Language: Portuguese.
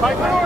Vai, vai,